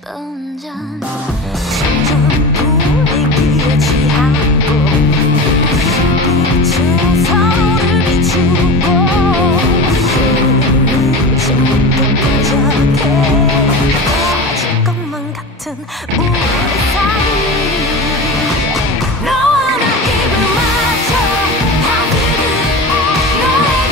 本将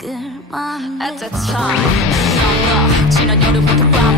먹을 맘 At the time, no, no 지난 여름부터 밤